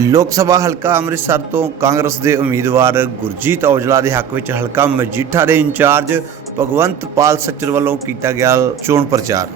ਲੋਕ ਸਭਾ ਹਲਕਾ ਅੰਮ੍ਰਿਤਸਰ ਤੋਂ ਕਾਂਗਰਸ ਦੇ ਉਮੀਦਵਾਰ ਗੁਰਜੀਤ ਔਜਲਾ ਦੇ ਹੱਕ ਵਿੱਚ ਹਲਕਾ ਮਜੀਠਾ ਦੇ ਇੰਚਾਰਜ ਭਗਵੰਤ ਪਾਲ ਸੱਚਰ ਵੱਲੋਂ ਕੀਤਾ ਗਿਆ ਚੋਣ ਪ੍ਰਚਾਰ।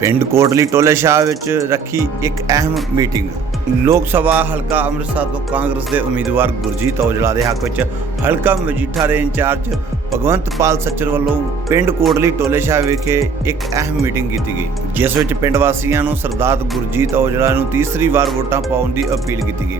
ਪਿੰਡ ਕੋਟਲੀ ਟੋਲੇ ਸ਼ਾਹ ਵਿੱਚ ਰੱਖੀ ਇੱਕ ਅਹਿਮ ਮੀਟਿੰਗ। ਲੋਕ ਸਭਾ ਹਲਕਾ ਅੰਮ੍ਰਿਤਸਰ ਤੋਂ ਕਾਂਗਰਸ ਦੇ ਉਮੀਦਵਾਰ ਗੁਰਜੀਤ ਔਜਲਾ ਦੇ ਹੱਕ ਵਿੱਚ ਹਲਕਾ ਮਜੀਠਾ ਦੇ ਇੰਚਾਰਜ ਭਗਵੰਤ ਪਾਲ ਸੱਚਰ ਵੱਲੋਂ ਪਿੰਡ ਕੋਟਲੀ ਟੋਲੇ ਸ਼ਾਹ ਵਿਖੇ ਇੱਕ ਅਹਿਮ ਮੀਟਿੰਗ ਕੀਤੀ ਗਈ, ਜਿਸ ਵਿੱਚ ਪਿੰਡ ਵਾਸੀਆਂ ਨੂੰ ਸਰਦਾਰ ਗੁਰਜੀਤ ਔਜਲਾ ਨੂੰ ਤੀਸਰੀ ਵਾਰ ਵੋਟਾਂ ਪਾਉਣ ਦੀ ਅਪੀਲ ਕੀਤੀ ਗਈ।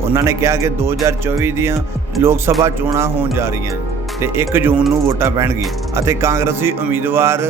ਉਹਨਾਂ ਨੇ ਕਿਹਾ ਕਿ 2024 ਦੀਆਂ ਲੋਕ ਸਭਾ ਚੋਣਾਂ ਹੋਣ ਜਾ ਰਹੀਆਂ ਹਨ ਤੇ 1 ਜੂਨ ਨੂੰ ਵੋਟਾਂ ਪੈਣਗੀਆਂ ਅਤੇ ਕਾਂਗਰਸੀ ਉਮੀਦਵਾਰ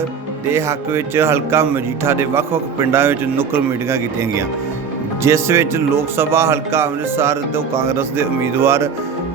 ਦੇ ਹੱਕ ਵਿੱਚ ਹਲਕਾ ਮਜੀਠਾ ਦੇ ਵੱਖ-ਵੱਖ ਪਿੰਡਾਂ ਵਿੱਚ ਨੁੱਕਰ ਮੀਟਿੰਗਾਂ ਕੀਤੀਆਂ ਗਈਆਂ, ਜਿਸ ਵਿੱਚ ਲੋਕ ਸਭਾ ਹਲਕਾ ਅੰਮ੍ਰਿਤਸਰ ਤੋਂ ਕਾਂਗਰਸ ਦੇ ਉਮੀਦਵਾਰ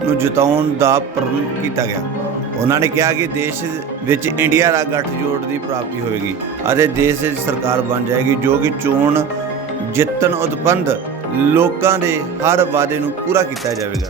ਨੂੰ ਜਿਤਾਉਣ ਦਾ ਪ੍ਰਣ ਕੀਤਾ ਗਿਆ। ਉਹਨਾਂ ਨੇ ਕਿਹਾ ਕਿ ਦੇਸ਼ ਵਿੱਚ ਇੰਡੀਆ ਦਾ ਗੱਠਜੋੜ ਦੀ ਪ੍ਰਾਪਤੀ ਹੋਵੇਗੀ ਅਤੇ ਦੇਸ਼ ਵਿੱਚ ਸਰਕਾਰ ਬਣ ਜਾਏਗੀ, ਜੋ ਕਿ ਚੋਣ, ਜਿੱਤਣ ਉਤਪੰਦ ਲੋਕਾਂ ਦੇ ਹਰ ਵਾਅਦੇ ਨੂੰ ਪੂਰਾ ਕੀਤਾ ਜਾਵੇਗਾ।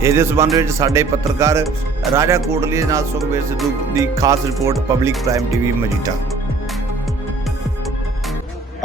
ਇਹਦੇ ਸਬੰਧ ਵਿੱਚ ਸਾਡੇ ਪੱਤਰਕਾਰ ਰਾਜਾ ਕੋਟਲੀ ਦੇ ਨਾਲ ਸੁਖਬੀਰ ਸਿੱਧੂ ਦੀ ਖਾਸ report public prime TV Majitha.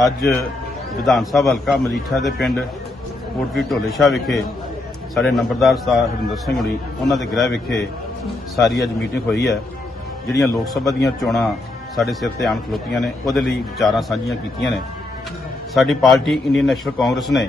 ਅੱਜ ਵਿਧਾਨ ਸਭਾ ਹਲਕਾ ਮਜੀਠਾ ਦੇ ਪਿੰਡ ਕੋਟਲੀ ਢੋਲੇ ਸ਼ਾਹ ਵਿਖੇ ਸਾਡੇ ਨੰਬਰਦਾਰ ਸਰਦਾਰ ਹਰਿੰਦਰ ਸਿੰਘ ਹੁਣੀ, ਉਹਨਾਂ ਦੇ ਗ੍ਰਹਿ ਵਿਖੇ ਸਾਰੀ ਅੱਜ ਮੀਟਿੰਗ ਹੋਈ ਹੈ, ਜਿਹੜੀਆਂ ਲੋਕ ਸਭਾ ਦੀਆਂ ਚੋਣਾਂ ਸਾਡੇ ਸਿਰ ਤੇ ਆਣ ਖਲੋਤੀਆਂ ਨੇ, ਉਹਦੇ ਲਈ ਵਿਚਾਰਾਂ ਸਾਂਝੀਆਂ ਕੀਤੀਆਂ ਨੇ ਸਾਡੀ ਪਾਰਟੀ ਇੰਡੀਅਨ ਨੈਸ਼ਨਲ ਕਾਂਗਰਸ ਨੇ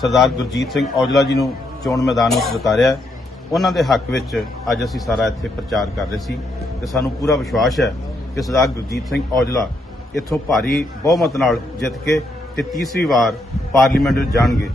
ਸਰਦਾਰ ਗੁਰਜੀਤ ਸਿੰਘ ਔਜਲਾ ਜੀ ਨੂੰ ਚੋਣ ਮੈਦਾਨ ਵਿੱਚ ਉਤਾਰਿਆ ਹੈ। ਉਹਨਾਂ ਦੇ ਹੱਕ ਵਿੱਚ ਅੱਜ ਅਸੀਂ ਸਾਰਾ ਇੱਥੇ ਪ੍ਰਚਾਰ ਕਰ ਰਹੇ ਸੀ ਤੇ ਸਾਨੂੰ ਪੂਰਾ ਵਿਸ਼ਵਾਸ ਹੈ ਕਿ ਸਰਦਾਰ ਗੁਰਜੀਤ ਸਿੰਘ ਔਜਲਾ ਇੱਥੋਂ ਭਾਰੀ ਬਹੁਮਤ ਨਾਲ ਜਿੱਤ ਕੇ ਤੇ ਤੀਸਰੀ ਵਾਰ ਪਾਰਲੀਮੈਂਟ ਵਿੱਚ ਜਾਣਗੇ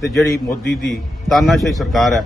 ਤੇ ਜਿਹੜੀ ਮੋਦੀ ਦੀ ਤਾਨਾਸ਼ਾਹੀ ਸਰਕਾਰ ਹੈ,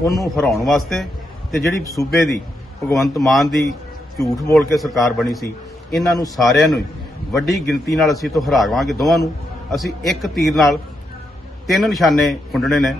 ਉਹਨੂੰ ਹਰਾਉਣ ਵਾਸਤੇ ਤੇ ਜਿਹੜੀ ਸੂਬੇ ਦੀ ਭਗਵੰਤ ਮਾਨ ਦੀ ਝੂਠ ਬੋਲ ਕੇ ਸਰਕਾਰ ਬਣੀ ਸੀ, ਇਹਨਾਂ ਨੂੰ ਸਾਰਿਆਂ ਨੂੰ ਹੀ ਵੱਡੀ ਗਿਣਤੀ ਨਾਲ ਅਸੀਂ ਤੋਂ ਹਰਾਵਾਂਗੇ ਦੋਵਾਂ ਨੂੰ। ਅਸੀਂ ਇੱਕ ਤੀਰ ਨਾਲ ਤਿੰਨ ਨਿਸ਼ਾਨੇ ਖੁੰਡਣੇ ਨੇ।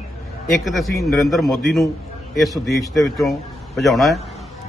ਇੱਕ ਤੇ ਅਸੀਂ ਨਰਿੰਦਰ ਮੋਦੀ ਨੂੰ ਇਸ ਦੇਸ਼ ਦੇ ਵਿੱਚੋਂ ਭਜਾਉਣਾ ਹੈ।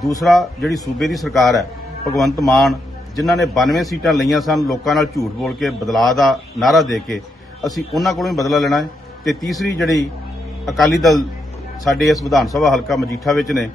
ਦੂਸਰਾ, ਜਿਹੜੀ ਸੂਬੇ ਦੀ ਸਰਕਾਰ ਹੈ, ਭਗਵੰਤ ਮਾਨ, ਜਿਨ੍ਹਾਂ ਨੇ 92 ਸੀਟਾਂ ਲਈਆਂ ਸਨ, ਲੋਕਾਂ ਨਾਲ ਝੂਠ ਬੋਲ ਕੇ ਬਦਲਾਅ ਦਾ ਨਾਰਾ ਦੇ ਕੇ ਅਸੀਂ ਉਹਨਾਂ ਕੋਲੋਂ ਵੀ ਬਦਲਾ ਲੈਣਾ ਹੈ। ਤੇ ਤੀਸਰੀ ਜਿਹੜੀ ਅਕਾਲੀ ਦਲ ਸਾਡੇ ਇਸ ਵਿਧਾਨ ਸਭਾ ਹਲਕਾ ਮਜੀਠਾ ਵਿੱਚ ਨੇ,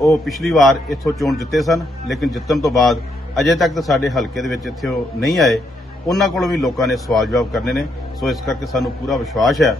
ਉਹ ਪਿਛਲੀ ਵਾਰ ਇੱਥੋਂ ਚੋਣ ਜਿੱਤੇ ਸਨ, ਲੇਕਿਨ ਜਿੱਤਣ ਤੋਂ ਬਾਅਦ ਅਜੇ ਤੱਕ ਤਾਂ ਸਾਡੇ ਹਲਕੇ ਦੇ ਵਿੱਚ ਇੱਥੇ ਉਹ ਨਹੀਂ ਆਏ। ਉਹਨਾਂ ਕੋਲੋਂ ਵੀ ਲੋਕਾਂ ਨੇ ਸਵਾਲ ਜਵਾਬ ਕਰਨੇ ਨੇ। ਸੋ ਇਸ ਕਰਕੇ ਸਾਨੂੰ ਪੂਰਾ ਵਿਸ਼ਵਾਸ ਹੈ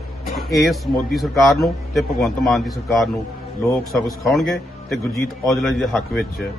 ਕਿ ਇਸ ਮੋਦੀ ਸਰਕਾਰ ਨੂੰ ਤੇ ਭਗਵੰਤ ਮਾਨ ਦੀ ਸਰਕਾਰ ਨੂੰ ਲੋਕ ਸਬਕ ਸਿਖਾਉਣਗੇ ਤੇ ਗੁਰਜੀਤ ਔਜਲਾ ਜੀ ਦੇ ਹੱਕ ਵਿੱਚ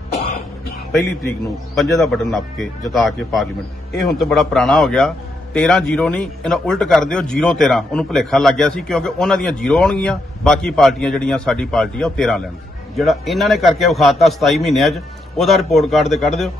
ਪਹਿਲੀ ਤਰੀਕ ਨੂੰ ਪੰਜੇ ਦਾ ਬਟਨ ਨੱਪ ਕੇ ਜਿਤਾ ਕੇ ਪਾਰਲੀਮੈਂਟ। ਇਹ ਹੁਣ ਤਾਂ ਬੜਾ ਪੁਰਾਣਾ ਹੋ ਗਿਆ। 13 ਜ਼ੀਰੋ ਨਹੀਂ, ਇਹਨਾਂ ਉਲਟ ਕਰ ਦਿਓ 0 13 ਉਹਨੂੰ ਭੁਲੇਖਾ ਲੱਗ ਗਿਆ ਸੀ ਕਿਉਂਕਿ ਉਹਨਾਂ ਦੀਆਂ ਜ਼ੀਰੋ ਆਉਣਗੀਆਂ, ਬਾਕੀ ਪਾਰਟੀਆਂ ਜਿਹੜੀਆਂ ਸਾਡੀ ਪਾਰਟੀ ਆ, ਉਹ 13 ਲੈਣ। ਜਿਹੜਾ ਇਹਨਾਂ ਨੇ ਕਰਕੇ ਵਿਖਾਤਾ 27 ਮਹੀਨਿਆਂ 'ਚ, ਉਹਦਾ ਰਿਪੋਰਟ ਕਾਰਡ ਤੇ ਕੱਢ ਦਿਓ।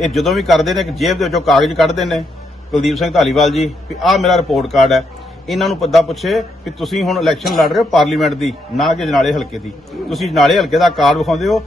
ਇਹ ਜਦੋਂ ਵੀ ਕਰਦੇ ਨੇ, ਇੱਕ ਜੇਬ ਦੇ ਵਿੱਚੋਂ ਕਾਗਜ਼ ਕੱਢਦੇ ਨੇ। ਕੁਲਦੀਪ ਸਿੰਘ ਧਾਲੀਵਾਲ ਜੀ, ਵੀ ਆਹ ਮੇਰਾ ਰਿਪੋਰਟ ਕਾਰਡ ਹੈ। ਇਹਨਾਂ ਨੂੰ ਪੱਦਾ ਪੁੱਛੇ ਵੀ ਤੁਸੀਂ ਹੁਣ ਇਲੈਕਸ਼ਨ ਲੜ ਰਹੇ ਹੋ ਪਾਰਲੀਮੈਂਟ ਦੀ, ਨਾ ਕਿ ਜਨਾਲੇ ਹਲਕੇ ਦੀ। ਤੁਸੀਂ ਜਨਾਲੇ ਹਲਕੇ ਦਾ ਕਾਰਡ ਵਿਖਾਉਂਦੇ ਹੋ।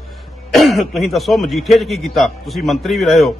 ਤੁਸੀਂ ਦੱਸੋ ਮਜੀਠੇ 'ਚ ਕੀ ਕੀਤਾ? ਤੁਸੀਂ ਮੰਤਰੀ ਵੀ ਰਹੇ ਹੋ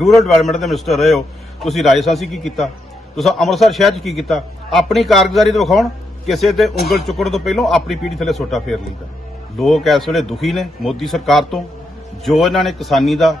ਰੂਰਲ ਡਿਵੈਲਪਮੈਂਟ ਦੇ ਮਿਨਿਸਟਰ ਰਹੇ ਹੋ। ਤੁਸੀਂ ਰਾਜਸਥਾਨ 'ਚ ਕੀ ਕੀਤਾ? ਤੁਸੀਂ ਅੰਮ੍ਰਿਤਸਰ ਸ਼ਹਿਰ 'ਚ ਕੀ ਕੀਤਾ? ਆਪਣੀ ਕਾਰਗੁਜ਼ਾਰੀ ਦਿਖਾਉਣ ਕਿਸੇ ਤੇ ਉਂਗਲ ਚੁੱਕਣ ਤੋਂ ਪਹਿਲਾਂ ਆਪਣੀ ਪੀੜੀ ਥੱਲੇ ਸੋਟਾ ਫੇਰ ਲਈਦਾ। ਲੋਕ ਇਸ ਵੇਲੇ ਦੁਖੀ ਨੇ ਮੋਦੀ ਸਰਕਾਰ ਤੋਂ। ਜੋ ਇਹਨਾਂ ਨੇ ਕਿਸਾਨੀ ਦਾ,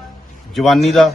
ਜਵਾਨੀ ਦਾ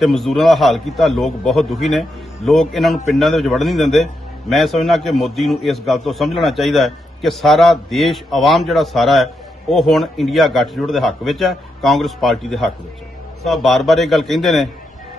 ਤੇ ਮਜ਼ਦੂਰਾਂ ਦਾ ਹਾਲ ਕੀਤਾ, ਲੋਕ ਬਹੁਤ ਦੁਖੀ ਨੇ। ਲੋਕ ਇਹਨਾਂ ਨੂੰ ਪਿੰਡਾਂ ਦੇ ਵਿੱਚ ਵੜਨ ਨਹੀਂ ਦਿੰਦੇ। ਮੈਂ ਸਮਝਣਾ ਕਿ ਮੋਦੀ ਨੂੰ ਇਸ ਗੱਲ ਤੋਂ ਸਮਝ ਲੈਣਾ ਚਾਹੀਦਾ ਹੈ ਕਿ ਸਾਰਾ ਦੇਸ਼, ਆਵਾਮ ਜਿਹੜਾ ਸਾਰਾ ਹੈ, ਉਹ ਹੁਣ ਇੰਡੀਆ ਗੱਠਜੋੜ ਦੇ ਹੱਕ ਵਿੱਚ ਹੈ, ਕਾਂਗਰਸ ਪਾਰਟੀ ਦੇ ਹੱਕ ਵਿੱਚ ਹੈ। ਸਭ ਬਾਰ-ਬਾਰ ਇਹ ਗੱਲ ਕਹਿੰਦੇ ਨੇ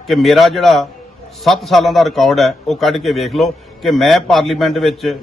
ਕਿ ਮੇਰਾ ਜਿਹੜਾ 7 ਸਾਲਾਂ ਦਾ ਰਿਕਾਰਡ ਹੈ, ਉਹ ਕੱਢ ਕੇ ਵੇਖ ਲਓ ਕਿ ਮੈਂ ਪਾਰਲੀਮੈਂਟ ਵਿੱਚ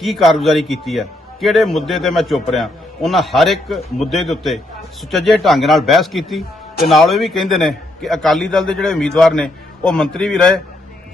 ਕੀ ਕਾਰਗੁਜ਼ਾਰੀ ਕੀਤੀ ਹੈ, ਕਿਹੜੇ ਮੁੱਦੇ ਤੇ ਮੈਂ ਚੁੱਪ ਰਿਹਾ। ਉਹਨਾਂ ਹਰ ਇੱਕ ਮੁੱਦੇ ਦੇ ਉੱਤੇ ਸੁਚੱਜੇ ਢੰਗ ਨਾਲ ਬਹਿਸ ਕੀਤੀ ਤੇ ਨਾਲ ਇਹ ਵੀ ਕਹਿੰਦੇ ਨੇ ਕਿ ਅਕਾਲੀ ਦਲ ਦੇ ਜਿਹੜੇ ਉਮੀਦਵਾਰ ਨੇ, ਉਹ ਮੰਤਰੀ ਵੀ ਰਹੇ,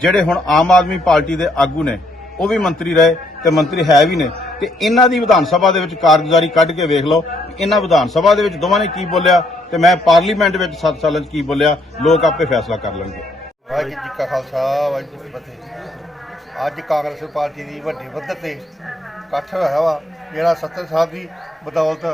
ਜਿਹੜੇ ਹੁਣ ਆਮ ਆਦਮੀ ਪਾਰਟੀ ਦੇ ਆਗੂ ਨੇ, ਉਹ ਵੀ ਮੰਤਰੀ ਰਹੇ ਤੇ ਮੰਤਰੀ ਹੈ ਵੀ ਨੇ। ਤੇ ਇਹਨਾਂ ਦੀ ਵਿਧਾਨ ਸਭਾ ਦੇ ਵਿੱਚ ਕਾਰਗੁਜ਼ਾਰੀ ਕੱਢ ਕੇ ਵੇਖ ਲਓ, ਇਹਨਾਂ ਵਿਧਾਨ ਸਭਾ ਦੇ ਵਿੱਚ ਦੋਵਾਂ ਨੇ ਕੀ ਬੋਲਿਆ ਤੇ ਮੈਂ ਪਾਰਲੀਮੈਂਟ ਵਿੱਚ 7 ਸਾਲਾਂ 'ਚ ਕੀ ਬੋਲਿਆ, ਲੋਕ ਆਪੇ ਫੈਸਲਾ ਕਰ ਲੈਣਗੇ। ਵਾਹਿਗੁਰੂ ਜੀ ਕਾ ਖਾਲਸਾ ਵਾਹਿਗੁਰੂ ਜੀ ਕੀ ਫਤਿਹ। ਅੱਜ ਕਾਂਗਰਸ ਪਾਰਟੀ ਦੀ ਵੱਡੀ ਪੱਧਰ ਤੇ ਇਕੱਠ ਹੋਇਆ ਵਾ ਜਿਹੜਾ ਸੱਤਰ ਸਾਹਿਬ ਦੀ ਬਦੌਲਤ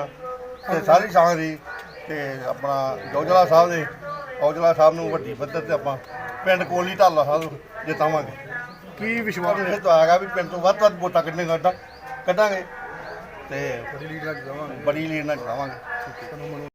ਤੇ ਸਾਰੀ ਸੰਗਤ ਦੀ ਤੇ ਆਪਣਾ ਜੋਜਲਾ ਸਾਹਿਬ ਦੇ ਔਜਲਾ ਸਾਹਿਬ ਨੂੰ ਵੱਡੀ ਪੱਧਰ ਤੇ ਆਪਾਂ ਪਿੰਡ ਕੋਲੀ ਢਾਲਾ ਸਾਹਿਬ ਜਿਤਾਵਾਂਗੇ। ਕੀ ਵਿਸ਼ਵਾਸ ਇਹ ਤਾਂ ਆਏਗਾ ਵੀ ਪਿੰਡ ਤੋਂ ਵੱਧ ਤੋਂ ਵੱਧ ਵੋਟਾਂ ਕੱਢਣੇ ਕੱਢਾਂਗੇ ਤੇ ਬੜੀ ਲੀਡ ਨਾਲ ਜਿਤਾਵਾਂਗੇ। ਬੜੀ ਲੀਡ ਨਾਲ ਜਿਤਾਵਾਂਗੇ।